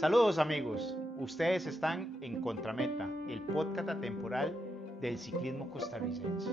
Saludos amigos, ustedes están en Contrameta, el podcast atemporal del ciclismo costarricense.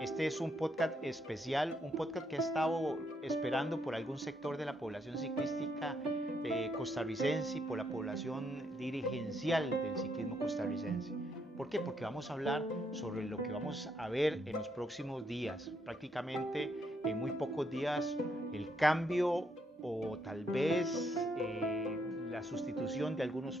Este es un podcast especial, un podcast que he estado esperando por algún sector de la población ciclística eh, costarricense y por la población dirigencial del ciclismo costarricense. ¿Por qué? Porque vamos a hablar sobre lo que vamos a ver en los próximos días. Prácticamente en muy pocos días el cambio o tal vez eh, la sustitución de algunos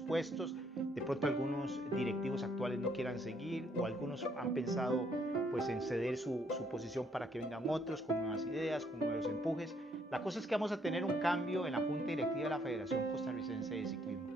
puestos. De pronto algunos directivos actuales no quieran seguir o algunos han pensado pues en ceder su, su posición para que vengan otros con nuevas ideas, con nuevos empujes. La cosa es que vamos a tener un cambio en la Junta Directiva de la Federación Costarricense de Ciclismo.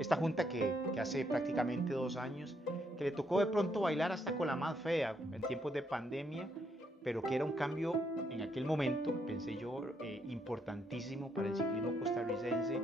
Esta junta que, que hace prácticamente dos años, que le tocó de pronto bailar hasta con la más fea en tiempos de pandemia, pero que era un cambio en aquel momento, pensé yo, eh, importantísimo para el ciclismo costarricense,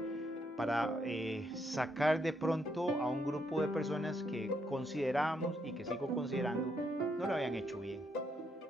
para eh, sacar de pronto a un grupo de personas que considerábamos y que sigo considerando no lo habían hecho bien.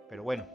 Pero bueno,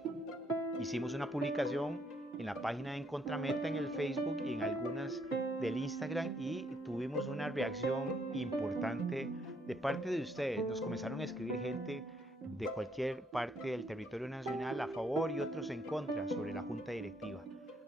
hicimos una publicación en la página de En Contrameta, en el Facebook y en algunas del Instagram y tuvimos una reacción importante de parte de ustedes. Nos comenzaron a escribir gente de cualquier parte del territorio nacional a favor y otros en contra sobre la junta directiva.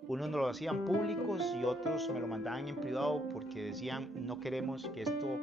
Unos nos lo hacían públicos y otros me lo mandaban en privado porque decían no queremos que esto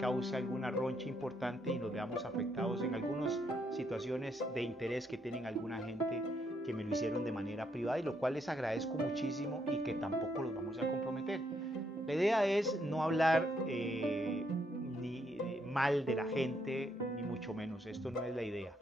cause alguna roncha importante y nos veamos afectados en algunas situaciones de interés que tienen alguna gente que me lo hicieron de manera privada y lo cual les agradezco muchísimo y que tampoco los vamos a comprometer. La idea es no hablar eh, ni eh, mal de la gente, ni mucho menos. Esto no es la idea.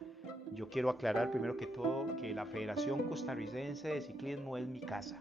Yo quiero aclarar primero que todo que la Federación Costarricense de Ciclismo es mi casa.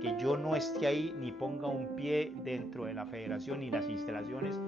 Que yo no esté ahí ni ponga un pie dentro de la federación ni las instalaciones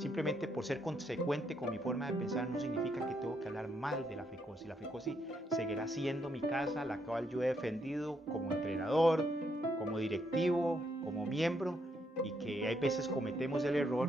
simplemente por ser consecuente con mi forma de pensar no significa que tengo que hablar mal de la FECOSI. La FECOSI seguirá siendo mi casa, la cual yo he defendido como entrenador, como directivo, como miembro y que hay veces cometemos el error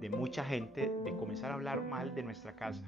de mucha gente de comenzar a hablar mal de nuestra casa.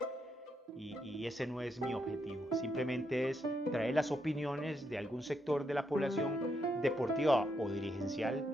Y, ese no es mi objetivo. Simplemente es traer las opiniones de algún sector de la población deportiva o dirigencial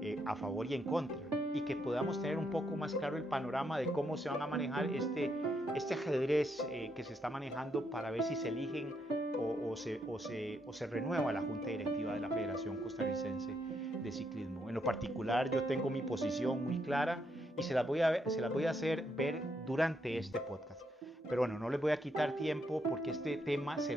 eh, a favor y en contra. Y que podamos tener un poco más claro el panorama de cómo se van a manejar este, este ajedrez eh, que se está manejando para ver si se eligen o, o, se, o, se, o se renueva la junta directiva de la Federación Costarricense de Ciclismo. En lo particular yo tengo mi posición muy clara y se las voy a, se las voy a hacer ver durante este podcast. Pero bueno, no les voy a quitar tiempo porque este tema se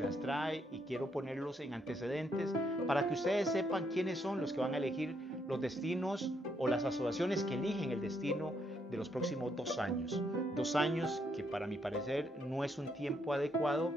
las trae y quiero ponerlos en antecedentes para que ustedes sepan quiénes son los que van a elegir los destinos o las asociaciones que eligen el destino de los próximos dos años. Dos años que para mi parecer no es un tiempo adecuado,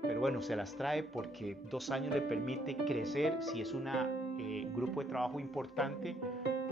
pero bueno, se las trae porque dos años le permite crecer si es un eh, grupo de trabajo importante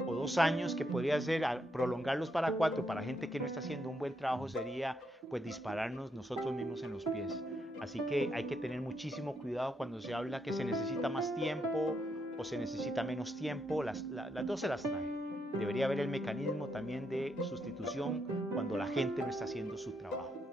o dos años que podría ser prolongarlos para cuatro para gente que no está haciendo un buen trabajo sería pues dispararnos nosotros mismos en los pies. Así que hay que tener muchísimo cuidado cuando se habla que se necesita más tiempo o se necesita menos tiempo, las, las dos se las trae. Debería haber el mecanismo también de sustitución cuando la gente no está haciendo su trabajo.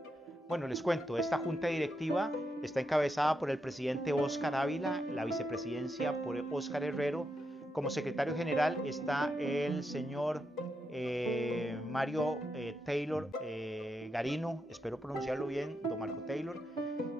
Bueno, les cuento, esta junta directiva está encabezada por el presidente Oscar Ávila, la vicepresidencia por Oscar Herrero, como secretario general está el señor eh, Mario eh, Taylor eh, Garino, espero pronunciarlo bien, don Marco Taylor,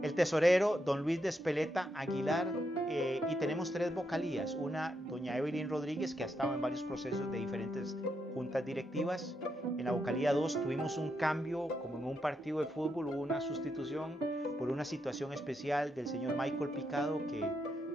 el tesorero, don Luis Despeleta Aguilar, y tenemos tres vocalías, una, doña Evelyn Rodríguez, que ha estado en varios procesos de diferentes juntas directivas, en la vocalía 2 tuvimos un cambio, como en un partido de fútbol, hubo una sustitución por una situación especial del señor Michael Picado, que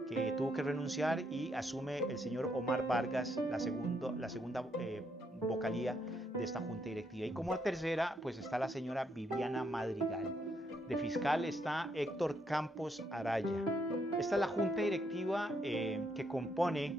que tuvo que renunciar y asume el señor Omar Vargas la, segundo, la segunda eh, vocalía de esta junta directiva. Y como tercera, pues está la señora Viviana Madrigal. De fiscal está Héctor Campos Araya. Esta es la junta directiva eh, que compone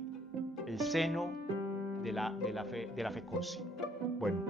el seno de la, de la, de la FECOSI. Bueno,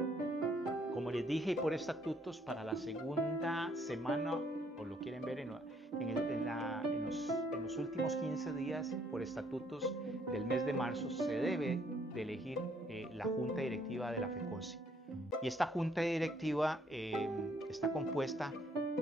como les dije, por estatutos, para la segunda semana, o lo quieren ver en, en, en, los, en, los, últimos 15 días, por estatutos del mes de marzo, se debe de elegir eh, la junta directiva de la FECOSI. Y esta junta directiva eh, está compuesta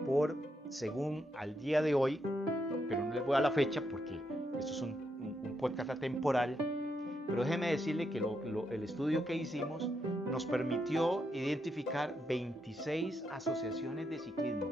por, según al día de hoy, pero no les voy a la fecha porque esto es un, un, un podcast atemporal, pero déjeme decirle que lo, lo, el estudio que hicimos nos permitió identificar 26 asociaciones de ciclismo.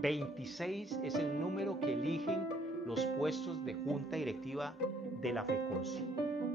26 es el número que eligen los puestos de junta directiva de la FECOSI.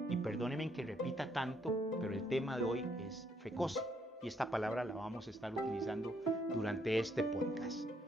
Y perdónenme que repita tanto, pero el tema de hoy es FECOSI y esta palabra la vamos a estar utilizando durante este podcast.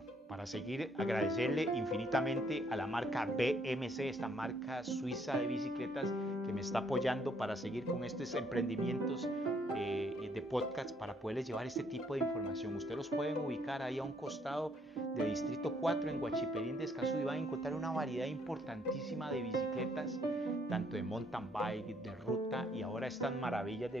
Para seguir agradecerle infinitamente a la marca BMC, esta marca suiza de bicicletas que me está apoyando para seguir con estos emprendimientos eh, de podcast para poderles llevar este tipo de información. Ustedes los pueden ubicar ahí a un costado de Distrito 4 en Guachiperín de Escazú y van a encontrar una variedad importantísima de bicicletas, tanto de mountain bike, de ruta y ahora están maravillas de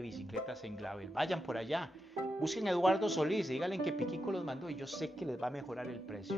bicicletas en gravel. Vayan por allá, busquen a Eduardo Solís díganle que Piquico los mandó y yo sé que les va a mejorar el precio.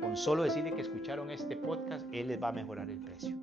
Con solo decirle que escucharon este podcast, él les va a mejorar el precio.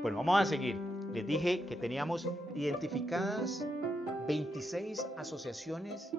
Bueno, vamos a seguir. Les dije que teníamos identificadas 26 asociaciones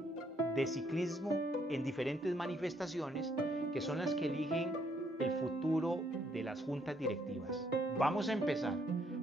de ciclismo en diferentes manifestaciones que son las que eligen el futuro de las juntas directivas. Vamos a empezar,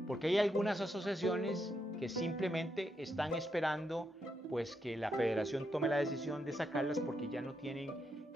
porque hay algunas asociaciones que simplemente están esperando pues que la federación tome la decisión de sacarlas porque ya no tienen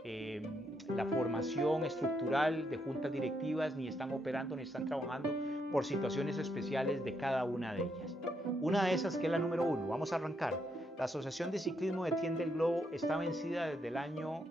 eh, la formación estructural de juntas directivas, ni están operando, ni están trabajando por situaciones especiales de cada una de ellas. Una de esas que es la número uno, vamos a arrancar. La Asociación de Ciclismo de Tienda del Globo está vencida desde el año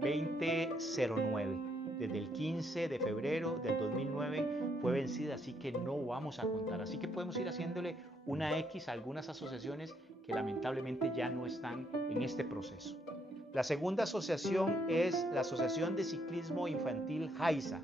2009. Desde el 15 de febrero del 2009 fue vencida, así que no vamos a contar. Así que podemos ir haciéndole una X a algunas asociaciones que lamentablemente ya no están en este proceso. La segunda asociación es la Asociación de Ciclismo Infantil JAISA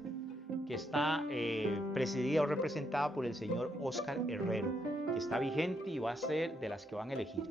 que está eh, presidida o representada por el señor Oscar Herrero, que está vigente y va a ser de las que van a elegir.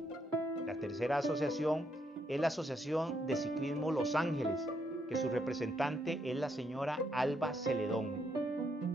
La tercera asociación es la Asociación de Ciclismo Los Ángeles, que su representante es la señora Alba Celedón.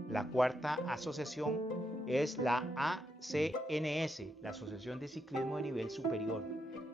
La cuarta asociación es la ACNS, la Asociación de Ciclismo de Nivel Superior,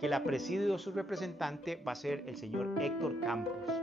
que la preside o su representante va a ser el señor Héctor Campos.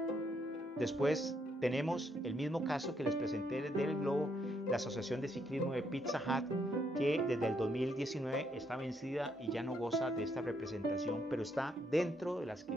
Después tenemos el mismo caso que les presenté desde el Globo, la Asociación de Ciclismo de Pizza Hut, que desde el 2019 está vencida y ya no goza de esta representación, pero está dentro de las que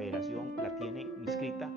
federación la tiene inscrita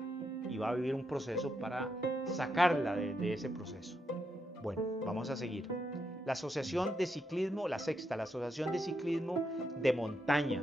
y va a vivir un proceso para sacarla de, ese proceso. Bueno, vamos a seguir. La Asociación de Ciclismo, la sexta, la Asociación de Ciclismo de Montaña,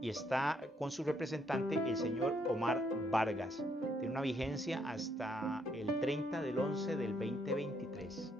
y está con su representante el señor Omar Vargas. Tiene una vigencia hasta el 30 del 11 del 2023.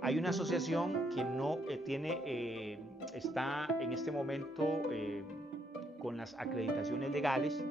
Hay una asociación que no eh, tiene, eh, está en este momento eh, con las acreditaciones legales,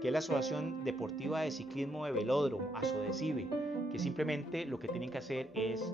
que es la Asociación Deportiva de Ciclismo de Velódromo, ASODECIBE, que simplemente lo que tienen que hacer es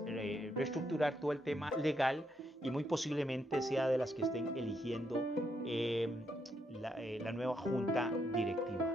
reestructurar todo el tema legal y muy posiblemente sea de las que estén eligiendo la nueva junta directiva.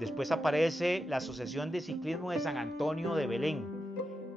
Después aparece la Asociación de Ciclismo de San Antonio de Belén,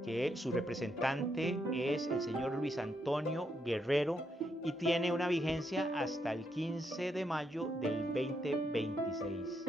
que su representante es el señor Luis Antonio Guerrero y tiene una vigencia hasta el 15 de mayo del 2026.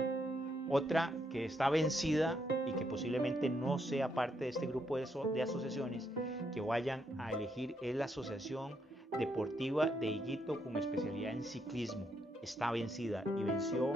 Otra que está vencida y que posiblemente no sea parte de este grupo de, asociaciones que vayan a elegir es la Asociación Deportiva de Higuito con especialidad en ciclismo. Está vencida y venció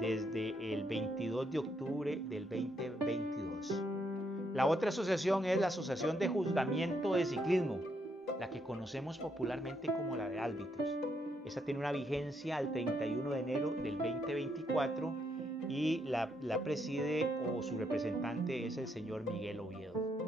desde el 22 de octubre del 2022. La otra asociación es la Asociación de Juzgamiento de Ciclismo, la que conocemos popularmente como la de árbitros. Esta tiene una vigencia al 31 de enero del 2024 y la, la preside o su representante es el señor Miguel Oviedo.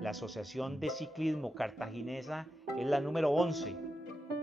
La Asociación de Ciclismo Cartaginesa es la número 11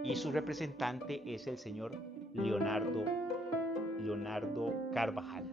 y su representante es el señor Leonardo Leonardo Carvajal.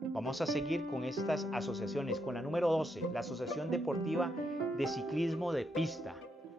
Vamos a seguir con estas asociaciones, con la número 12, la Asociación Deportiva de Ciclismo de Pista.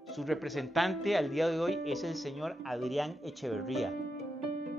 Su representante al día de hoy es el señor Adrián Echeverría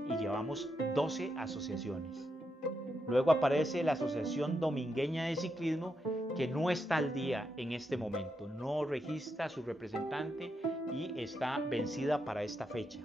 y llevamos 12 asociaciones. Luego aparece la Asociación Domingueña de Ciclismo que no está al día en este momento, no registra su representante y está vencida para esta fecha.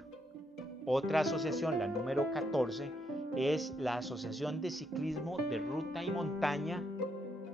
Otra asociación, la número 14, es la Asociación de Ciclismo de Ruta y Montaña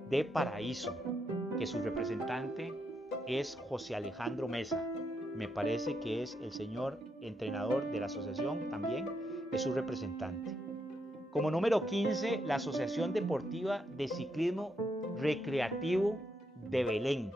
de Paraíso, que su representante es José Alejandro Mesa. Me parece que es el señor entrenador de la asociación también, es su representante. Como número 15, la Asociación Deportiva de Ciclismo Recreativo de Belén,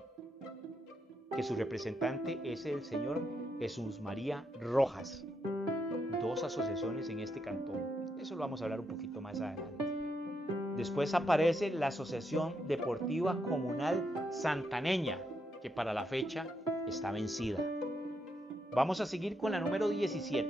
que su representante es el señor Jesús María Rojas. Dos asociaciones en este cantón. Eso lo vamos a hablar un poquito más adelante. Después aparece la Asociación Deportiva Comunal Santaneña, que para la fecha está vencida. Vamos a seguir con la número 17,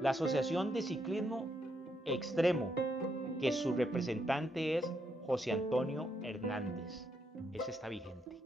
la Asociación de Ciclismo Extremo, que su representante es José Antonio Hernández. Ese está vigente.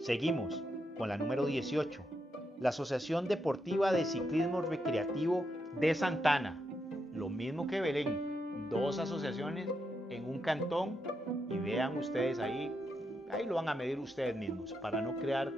Seguimos con la número 18, la Asociación Deportiva de Ciclismo Recreativo de Santana. Lo mismo que Belén, dos asociaciones en un cantón y vean ustedes ahí, ahí lo van a medir ustedes mismos para no crear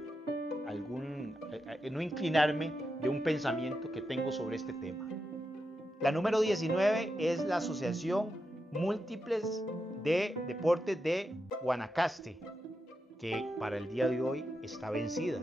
algún, eh, eh, no inclinarme de un pensamiento que tengo sobre este tema. La número 19 es la Asociación Múltiples de Deportes de Guanacaste, que para el día de hoy está vencida.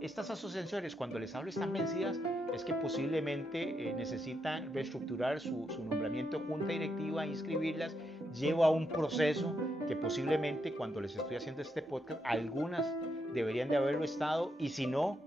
Estas asociaciones, cuando les hablo, están vencidas, es que posiblemente eh, necesitan reestructurar su, su, nombramiento junta directiva, inscribirlas, lleva a un proceso posiblemente cuando les estoy haciendo este podcast, algunas deberían de haberlo estado y si no,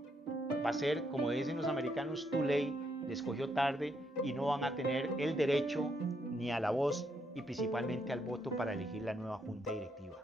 va a ser, como dicen los americanos, too late, les cogió tarde y no van a tener el derecho ni a la voz y principalmente al voto para elegir la nueva junta directiva.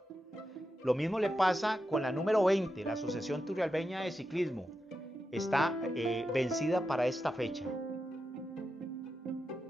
Lo mismo le pasa con la número 20, la Asociación Turrialbeña de Ciclismo. Está eh, vencida para esta fecha.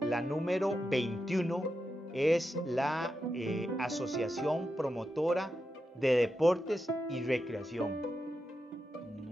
La número 21 es la eh, Asociación Promotora de Deportes y Recreación.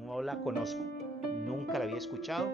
No la conozco, nunca la había escuchado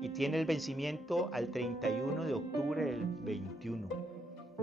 y tiene el vencimiento al 31 de octubre del 21.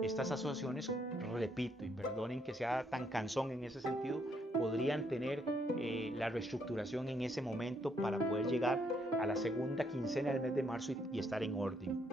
Estas asociaciones, repito, y perdonen que sea tan cansón en ese sentido, podrían tener eh, la reestructuración en ese momento para poder llegar a la segunda quincena del mes de marzo y, y estar en orden.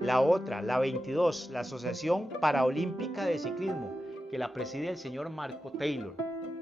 La otra, la 22, la Asociación Paraolímpica de Ciclismo, que la preside el señor Marco Taylor,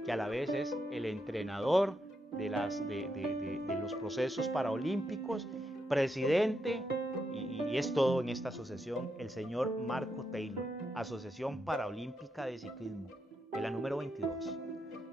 que a la vez es el entrenador de, las, de, de, de los procesos paraolímpicos, presidente y, es todo en esta asociación, el señor Marco Taylor, Asociación Paraolímpica de Ciclismo, es la número 22.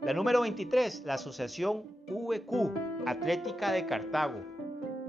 La número 23, la Asociación VQ, Atlética de Cartago,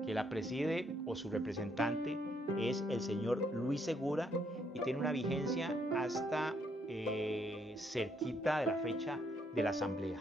que la preside o su representante es el señor Luis Segura y tiene una vigencia hasta eh, cerquita de la fecha de la asamblea.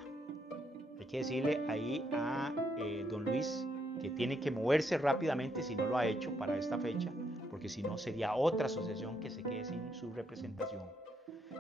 Hay que decirle ahí a eh, don Luis que tiene que moverse rápidamente si no lo ha hecho para esta fecha, porque si no sería otra asociación que se quede sin su representación.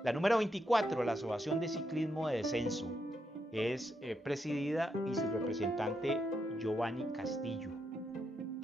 La número 24, la Asociación de Ciclismo de Descenso, es eh, presidida y su representante Giovanni Castillo,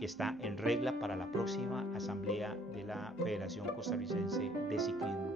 que está en regla para la próxima asamblea de la Federación Costarricense de Ciclismo.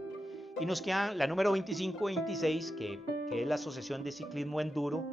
Y nos quedan la número 25-26, que, que, es la Asociación de Ciclismo Enduro,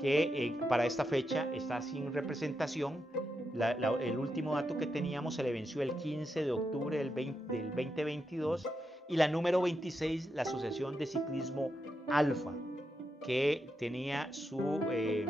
que eh, para esta fecha está sin representación. La, la, el último dato que teníamos se le venció el 15 de octubre del, 20, del 2022. Y la número 26, la Asociación de Ciclismo Alfa, que tenía su, eh,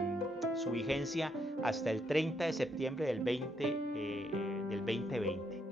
su vigencia hasta el 30 de septiembre del, 20, eh, del 2020.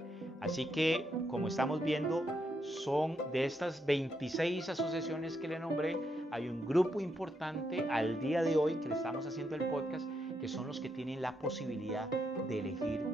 Así que, como estamos viendo, son de estas 26 asociaciones que le nombré, hay un grupo importante al día de hoy que le estamos haciendo el podcast, que son los que tienen la posibilidad de elegir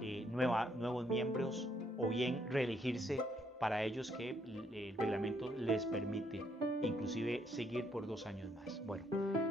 eh, nuevos miembros o bien reelegirse para ellos que el reglamento les permite inclusive seguir por dos años más. Bueno,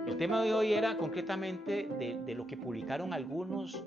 el tema de hoy era concretamente de, de lo que publicaron algunos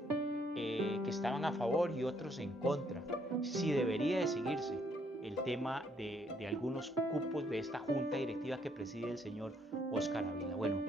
eh, que estaban a favor y otros en contra, si debería de seguirse el tema de, de, algunos cupos de esta junta directiva que preside el señor Oscar Ávila. Bueno,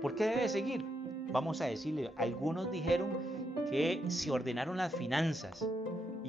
¿por qué debe seguir? Vamos a decirle, algunos dijeron que se ordenaron las finanzas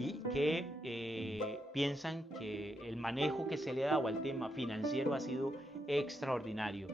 y que eh, piensan que el manejo que se le ha dado al tema financiero ha sido extraordinario.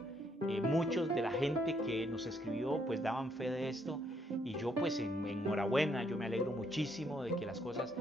Eh, muchos de la gente que nos escribió pues daban fe de esto y yo pues en, enhorabuena, yo me alegro muchísimo de que las cosas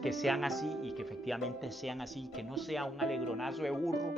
que sean así y que efectivamente sean así, que no sea un alegronazo de burro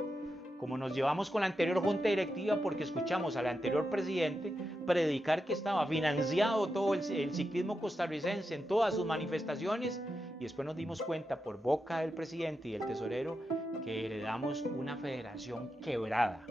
como nos llevamos con la anterior junta directiva porque escuchamos al anterior presidente predicar que estaba financiado todo el, ciclismo costarricense en todas sus manifestaciones y después nos dimos cuenta por boca del presidente y del tesorero que heredamos una federación quebrada.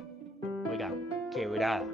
Oiga, quebrada.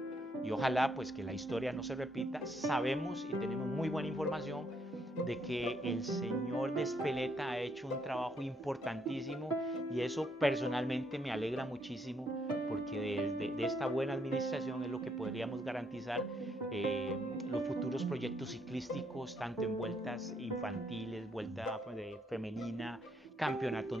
Y ojalá pues que la historia no se repita. Sabemos y tenemos muy buena información de que el señor Despeleta ha hecho un trabajo importantísimo y eso personalmente me alegra muchísimo porque desde de esta buena administración es lo que podríamos garantizar eh, los futuros proyectos ciclísticos, tanto en vueltas infantiles, vuelta femenina, campeonatos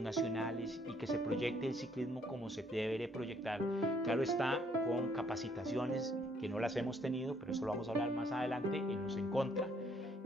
nacionales y que se proyecte el ciclismo como se debe proyectar. Claro está, con capacitaciones que no las hemos tenido, pero eso lo vamos a hablar más adelante en los en contra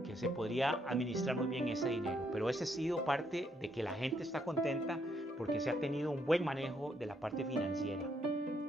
que se podría administrar muy bien ese dinero. Pero ese ha sido parte de que la gente está contenta porque se ha tenido un buen manejo de la parte financiera.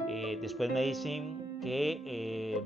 Eh, después me dicen que, eh,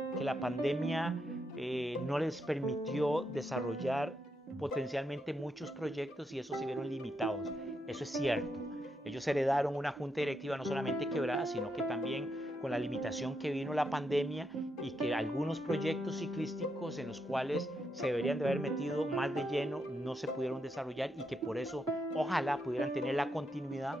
que la pandemia eh, no les permitió desarrollar potencialmente muchos proyectos y esos se vieron limitados. Eso es cierto. Ellos heredaron una junta directiva no solamente quebrada, sino que también con la limitación que vino la pandemia y que algunos proyectos ciclísticos en los cuales se deberían de haber metido más de lleno no se pudieron desarrollar y que por eso ojalá pudieran tener la continuidad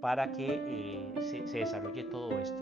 para que eh, se, se desarrolle todo esto.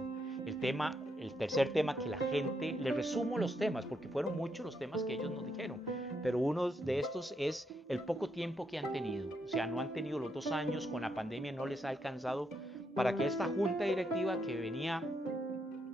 El tema, el tercer tema que la gente, le resumo los temas porque fueron muchos los temas que ellos nos dijeron, pero uno de estos es el poco tiempo que han tenido. O sea, no han tenido los dos años, con la pandemia no les ha alcanzado para que esta junta directiva que venía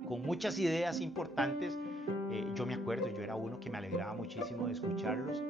con muchas ideas importantes. Eh, yo me acuerdo, yo era uno que me alegraba muchísimo de escucharlos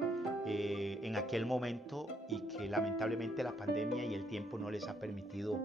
eh, en aquel momento y que lamentablemente la pandemia y el tiempo no les ha permitido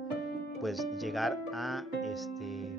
pues llegar a este,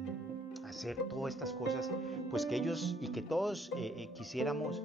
hacer todas estas cosas pues que ellos y que todos eh, quisiéramos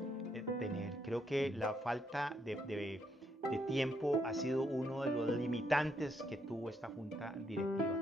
tener. Creo que la falta de, de, de tiempo ha sido uno de los limitantes que tuvo esta junta directiva.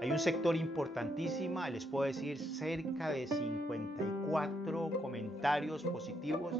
Hay un sector importantísimo, les puedo decir cerca de 54 comentarios positivos,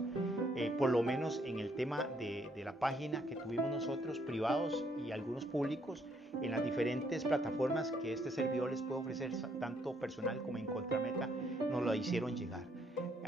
eh, por lo menos en el tema de, de, la página que tuvimos nosotros, privados y algunos públicos, en las diferentes plataformas que este servidor les puede ofrecer, tanto personal como en Contrameta, nos lo hicieron llegar.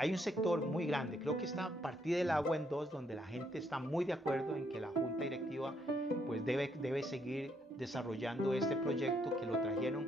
Hay un sector muy grande, creo que está partida del agua en dos, donde la gente está muy de acuerdo en que la junta directiva pues debe, debe seguir desarrollando este proyecto que lo trajeron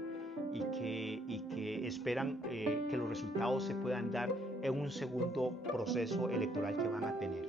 y que, y que esperan eh, que los resultados se puedan dar en un segundo proceso electoral que van a tener.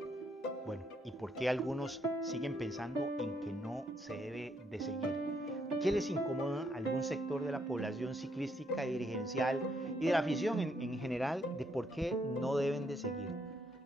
Bueno, ¿y por qué algunos siguen pensando en que no se debe de seguir? ¿Qué les incomoda a algún sector de la población ciclística y dirigencial y de la afición en, en general de por qué no deben de seguir?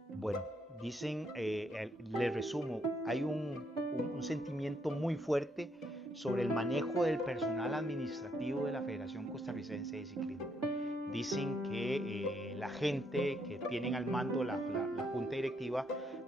Bueno, dicen, eh, les resumo, hay un, sentimiento muy fuerte sobre el manejo del personal administrativo de la Federación Costarricense de Ciclismo. Dicen que eh, la gente que tienen al mando la, junta directiva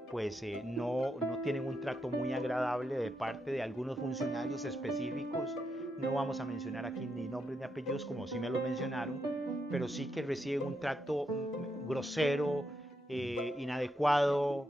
pues eh, no, no tienen un trato muy agradable de parte de algunos funcionarios específicos. No vamos a mencionar aquí ni nombres ni apellidos como si me lo mencionaron, pero sí que reciben un trato mm, grosero, eh, inadecuado,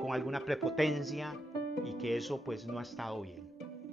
con alguna prepotencia y que eso pues no ha estado bien.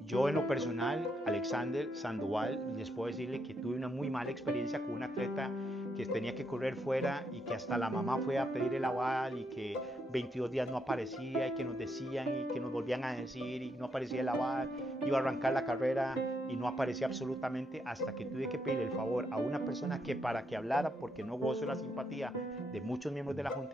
Yo en lo personal, Alexander Sandoval, les puedo decirle que tuve una muy mala experiencia con un atleta que tenía que correr fuera y que hasta la mamá fue a pedir el aval y que 22 días no aparecía y que nos decían y que nos volvían a decir y no aparecía el aval, iba a arrancar la carrera y no aparecía absolutamente hasta que tuve que pedir el favor a una persona que para que hablara, porque no gozo la simpatía de muchos miembros de la junta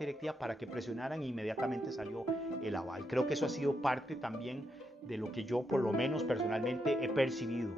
directiva, para que presionaran e inmediatamente salió el aval. Creo que eso ha sido parte también de lo que yo por lo menos personalmente he percibido.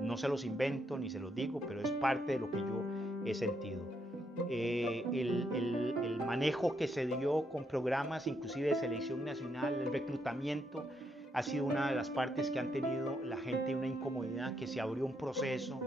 No se los invento ni se los digo, pero es parte de lo que yo he sentido. Eh, el, el, el, manejo que se dio con programas inclusive de selección nacional, el reclutamiento, ha sido una de las partes que han tenido la gente una incomodidad, que se abrió un proceso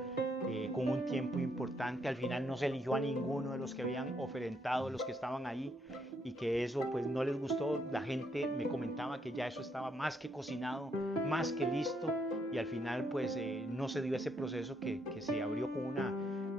eh, con un tiempo importante, al final no se eligió a ninguno de los que habían oferentado, los que estaban ahí, y que eso pues no les gustó, la gente me comentaba que ya eso estaba más que cocinado, más que listo, y al final pues eh, no se dio ese proceso que, que se abrió con una,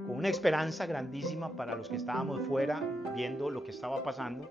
con una esperanza grandísima para los que estábamos fuera viendo lo que estaba pasando,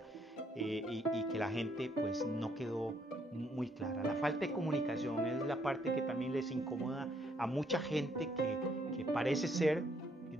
eh, y, y, que la gente pues no quedó muy clara. La falta de comunicación es la parte que también les incomoda a mucha gente que, que parece ser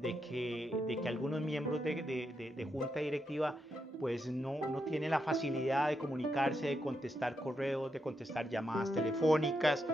de que, de que algunos miembros de, de, de, junta directiva pues no, no, tienen la facilidad de comunicarse, de contestar correos, de contestar llamadas telefónicas.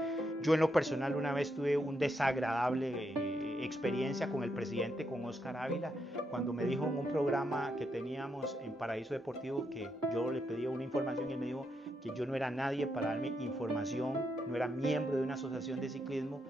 Yo en lo personal una vez tuve un desagradable eh, experiencia con el presidente, con Oscar Ávila, cuando me dijo en un programa que teníamos en Paraíso Deportivo que yo le pedía una información y él me dijo que yo no era nadie para darme información, no era miembro de una asociación de ciclismo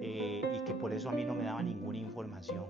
eh, y que por eso a mí no me daba ninguna información.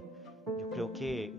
Yo creo que,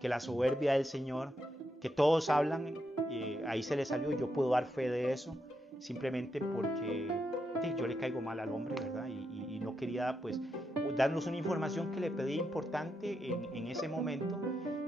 que, la soberbia del Señor, que todos hablan, eh, ahí se le salió, yo puedo dar fe de eso, simplemente porque yo le caigo mal al hombre, ¿verdad? Y, no quería, pues, darnos una información que le pedí importante en, en ese momento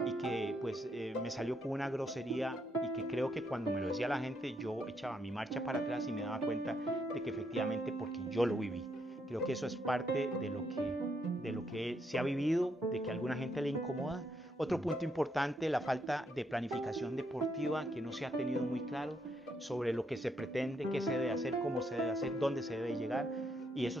y que, pues, eh, me salió con una grosería y que creo que cuando me lo decía la gente, yo echaba mi marcha para atrás y me daba cuenta de que efectivamente, porque yo lo viví. Creo que eso es parte de lo que, de lo que se ha vivido, de que a alguna gente le incomoda. Otro punto importante, la falta de planificación deportiva que no se ha tenido muy claro sobre lo que se pretende, qué se debe hacer, cómo se debe hacer, dónde se debe llegar. Y eso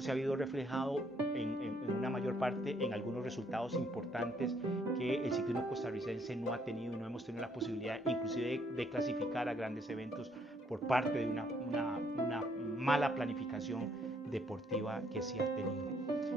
se ha habido reflejado en, en una mayor parte en algunos resultados importantes que el ciclismo costarricense no ha tenido y no hemos tenido la posibilidad inclusive de, de clasificar a grandes eventos por parte de una, una, una mala planificación deportiva que se ha tenido.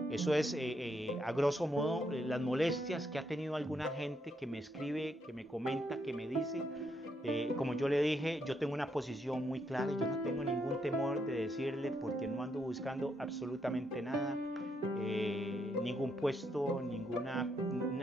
Eso es, eh, eh, a grosso modo, eh, las molestias que ha tenido alguna gente que me escribe, que me comenta, que me dice. Como yo le dije, yo tengo una posición muy clara yo no tengo ningún temor de decirle porque no ando buscando absolutamente nada, ningún puesto, ninguna,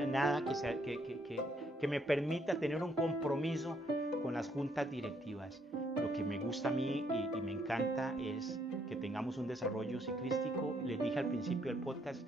nada que, sea, que, que, que me permita tener un compromiso con las juntas directivas. Lo que me gusta a mí y, y me encanta es que tengamos un desarrollo ciclístico. Les dije al principio del podcast,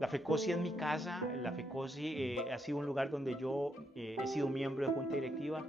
la FECOSI es mi casa, la FECOSI eh, ha sido un lugar donde yo eh, he sido miembro de junta directiva,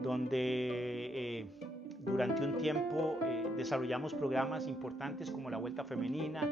donde eh, durante un tiempo desarrollamos programas importantes como la Vuelta Femenina,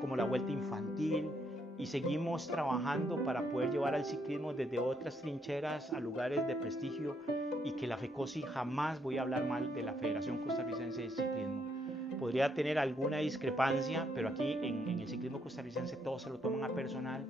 como la Vuelta Infantil, y seguimos trabajando para poder llevar al ciclismo desde otras trincheras a lugares de prestigio y que la FECOSI jamás voy a hablar mal de la Federación Costarricense de Ciclismo podría tener alguna discrepancia, pero aquí en, el ciclismo costarricense todo se lo toman a personal.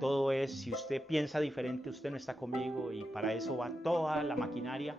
Todo es, si usted piensa diferente, usted no está conmigo y para eso va toda la maquinaria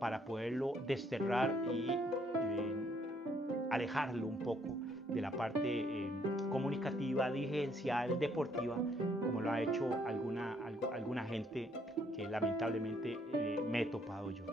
para poderlo desterrar y eh, alejarlo un poco de la parte eh, comunicativa, dirigencial, deportiva, como lo ha hecho alguna, alguna gente que lamentablemente eh, me he topado yo.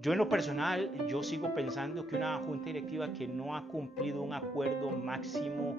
Yo en lo personal, yo sigo pensando que una junta directiva que no ha cumplido un acuerdo máximo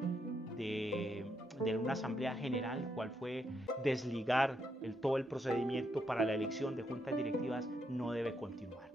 de, de una asamblea general, cual fue desligar el, todo el procedimiento para la elección de juntas directivas, no debe continuar.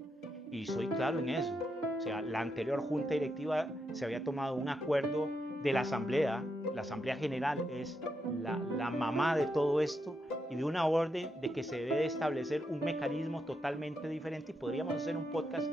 Y soy claro en eso. O sea, la anterior junta directiva se había tomado un acuerdo de la asamblea, la asamblea general es la, mamá de todo esto, y de una orden de que se debe establecer un mecanismo totalmente diferente. Y podríamos hacer un podcast,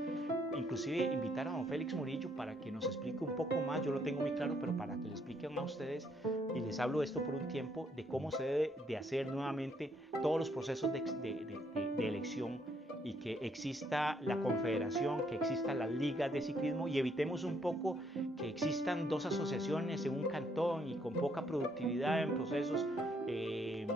inclusive invitar a don Félix Murillo para que nos explique un poco más, yo lo tengo muy claro, pero para que le expliquen a ustedes. Y les hablo esto por un tiempo, de cómo se debe de hacer nuevamente todos los procesos de, de, de, de elección y que exista la confederación, que exista la liga de ciclismo y evitemos un poco que existan dos asociaciones en un cantón y con poca productividad en procesos eh,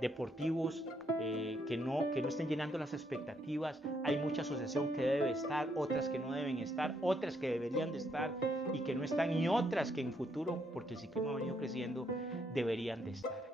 deportivos eh, que, no, que no estén llenando las expectativas. Hay mucha asociación que debe estar, otras que no deben estar, otras que deberían de estar y que no están y otras que en futuro, porque el ciclismo ha venido creciendo, deberían de estar.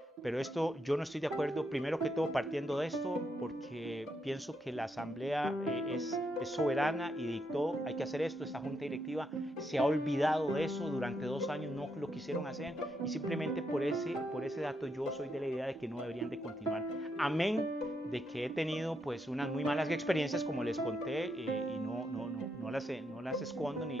Pero esto yo no estoy de acuerdo, primero que todo partiendo de esto, porque pienso que la asamblea eh, es, es, soberana y dictó, hay que hacer esto, esta junta directiva se ha olvidado de eso, durante dos años no lo quisieron hacer y simplemente por ese, por ese dato yo soy de la idea de que no deberían de continuar. Amén de que he tenido pues unas muy malas experiencias como les conté eh, y no, no, no, no, las, no las escondo ni,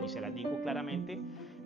ni se las digo claramente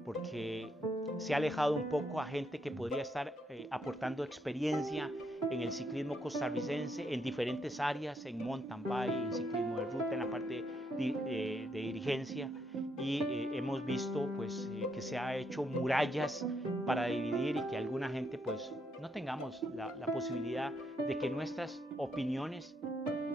porque se ha alejado un poco a gente que podría estar eh, aportando experiencia en el ciclismo costarricense en diferentes áreas, en mountain bike, en ciclismo de ruta, en la parte de, eh, de dirigencia. Y eh, hemos visto pues que se ha hecho murallas para dividir y que alguna gente pues no tengamos la, la posibilidad de que nuestras opiniones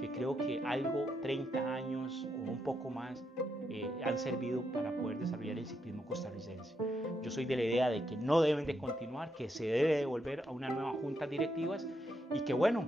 que creo que algo 30 años o un poco más eh, han servido para poder desarrollar el ciclismo costarricense. Yo soy de la idea de que no deben de continuar, que se debe de volver a una nueva junta directivas y que bueno,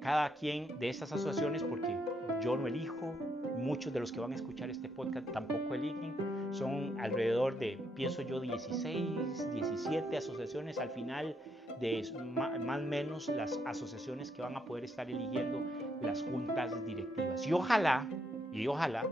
cada quien de estas asociaciones, porque yo no elijo, muchos de los que van a escuchar este podcast tampoco eligen, son alrededor de, pienso yo, 16, 17 asociaciones al final de más o menos las asociaciones que van a poder estar eligiendo las juntas directivas. Y ojalá, y ojalá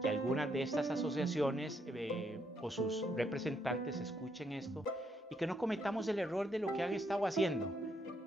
que algunas de estas asociaciones eh, o sus representantes escuchen esto y que no cometamos el error de lo que han estado haciendo,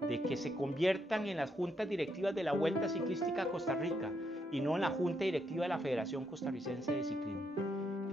de que se conviertan en las juntas directivas de la Vuelta Ciclística a Costa Rica y no en la junta directiva de la Federación Costarricense de Ciclismo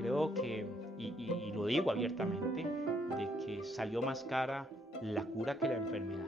creo que, y, lo digo abiertamente, de que salió más cara la cura que la enfermedad.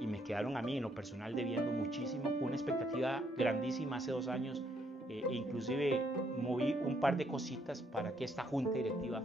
Y me quedaron a mí en lo personal debiendo muchísimo, una expectativa grandísima hace dos años, eh, e inclusive moví un par de cositas para que esta junta directiva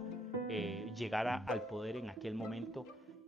eh, llegara al poder en aquel momento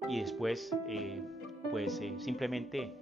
y después eh, pues simplemente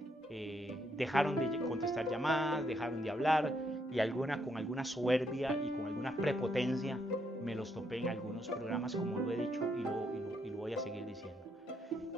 dejaron de contestar llamadas, dejaron de hablar y alguna con alguna soberbia y con alguna prepotencia me los topé en algunos programas, como lo he dicho y lo, y lo, voy a seguir diciendo.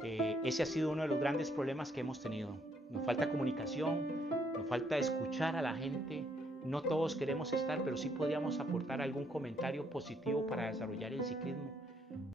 Eh, ese ha sido uno de los grandes problemas que hemos tenido. Nos falta comunicación, nos falta escuchar a la gente. No todos queremos estar, pero sí podríamos aportar algún comentario positivo para desarrollar el ciclismo.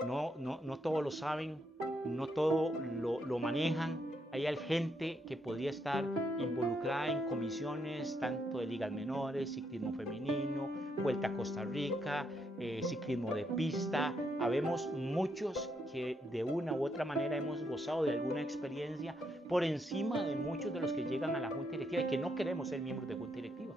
No, no, no todos lo saben, no todo lo, lo manejan hay gente que podría estar involucrada en comisiones tanto de ligas menores, ciclismo femenino, Vuelta a Costa Rica, eh, ciclismo de pista. Habemos muchos que de una u otra manera hemos gozado de alguna experiencia por encima de muchos de los que llegan a la Junta Directiva y que no queremos ser miembros de Junta Directiva,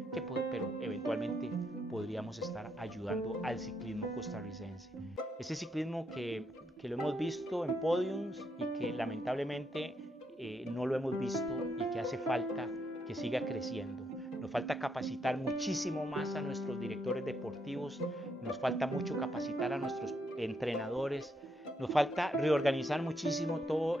que, pero eventualmente podríamos estar ayudando al ciclismo costarricense. Ese ciclismo que, que lo hemos visto en podiums y que lamentablemente eh, no lo hemos visto y que hace falta que siga creciendo. Nos falta capacitar muchísimo más a nuestros directores deportivos, nos falta mucho capacitar a nuestros entrenadores, nos falta reorganizar muchísimo todo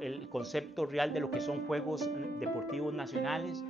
el concepto real de lo que son Juegos Deportivos Nacionales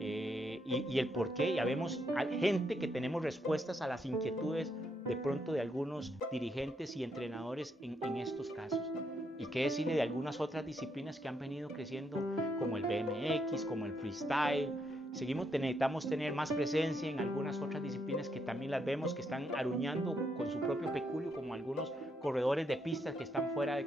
eh, y, el por qué. Ya vemos gente que tenemos respuestas a las inquietudes de pronto de algunos dirigentes y entrenadores en estos casos. Y qué decirle de algunas otras disciplinas que han venido creciendo, como el BMX, como el freestyle. Seguimos, necesitamos tener más presencia en algunas otras disciplinas que también las vemos que están aruñando con su propio peculio, como algunos corredores de pistas que están fuera de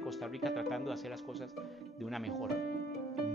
Costa Rica tratando de hacer las cosas de una mejor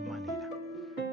manera.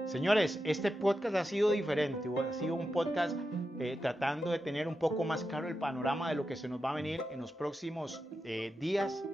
Señores, este podcast ha sido diferente, ha sido un podcast eh, tratando de tener un poco más claro el panorama de lo que se nos va a venir en los próximos eh, días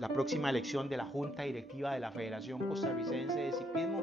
la próxima elección de la Junta Directiva de la Federación Costarricense de Ciclismo,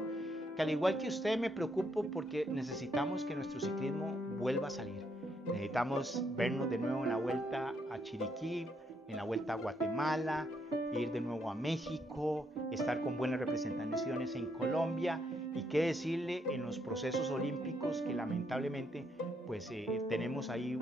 que al igual que usted me preocupo porque necesitamos que nuestro ciclismo vuelva a salir. Necesitamos vernos de nuevo en la vuelta a Chiriquí, en la vuelta a Guatemala, ir de nuevo a México, estar con buenas representaciones en Colombia y qué decirle en los procesos olímpicos que lamentablemente pues eh, tenemos ahí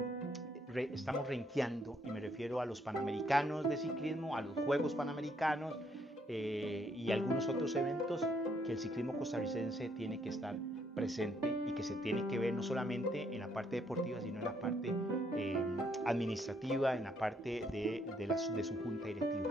estamos renqueando, y me refiero a los Panamericanos de ciclismo, a los Juegos Panamericanos eh, y algunos otros eventos que el ciclismo costarricense tiene que estar presente y que se tiene que ver no solamente en la parte deportiva, sino en la parte eh, administrativa, en la parte de, de, de su junta directiva.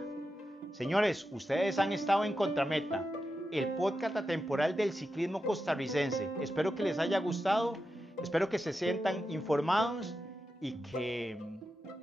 Señores, ustedes han estado en Contrameta, el podcast atemporal del ciclismo costarricense. Espero que les haya gustado, espero que se sientan informados y que,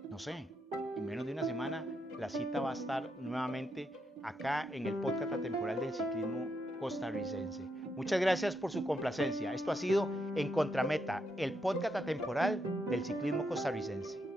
no sé, en menos de una semana la cita va a estar nuevamente acá en el podcast temporal del ciclismo costarricense. Muchas gracias por su complacencia. Esto ha sido En Contrameta, el podcast temporal del ciclismo costarricense.